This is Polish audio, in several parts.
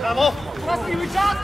Brawo! Teraz miły czas!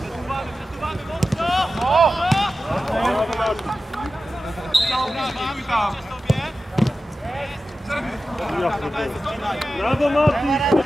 Przesuwamy, przesuwamy mocno! O! Zaobraźnij tam! Brawo Mati! Brawo!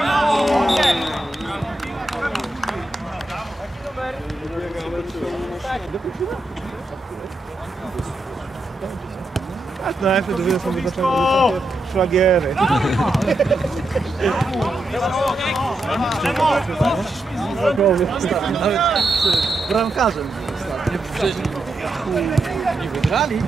Brawo! No jak to dowiedzą są wyznaczone szlagiery. Nawet bramkarzem ostatnio. Przecież nie wygrali.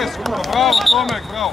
Jest, kurwa, brawo, Tomek, brawo.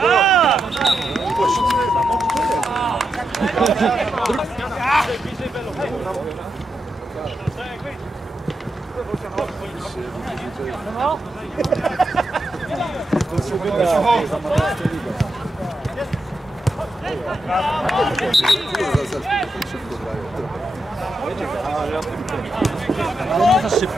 Tak!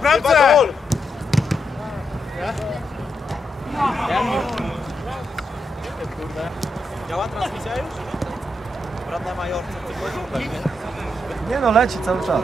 Bramce! Działa transmisja już? Brat na Majorce, pewnie. Nie no, leci cały czas.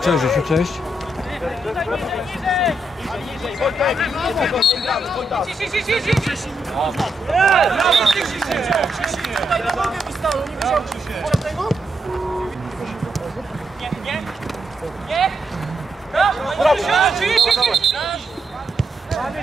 Cześć, Rzesiu, cześć.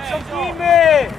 Cofnijmy!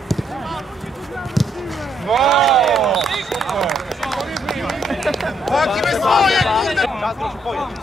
Kurde!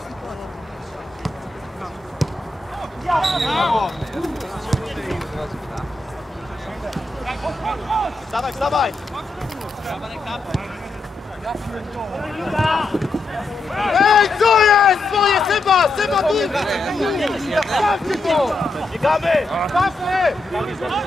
Wstawaj, wstawaj! Ej, co jest? Swoje, Seba! Seba, tu! Sprawdźcie to! Biegamy! Sprawdźmy!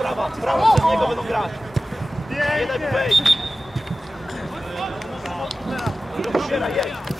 Prawa, prawa, przez niego będą grać. Nie daj mu wejść. Sierra, jedź.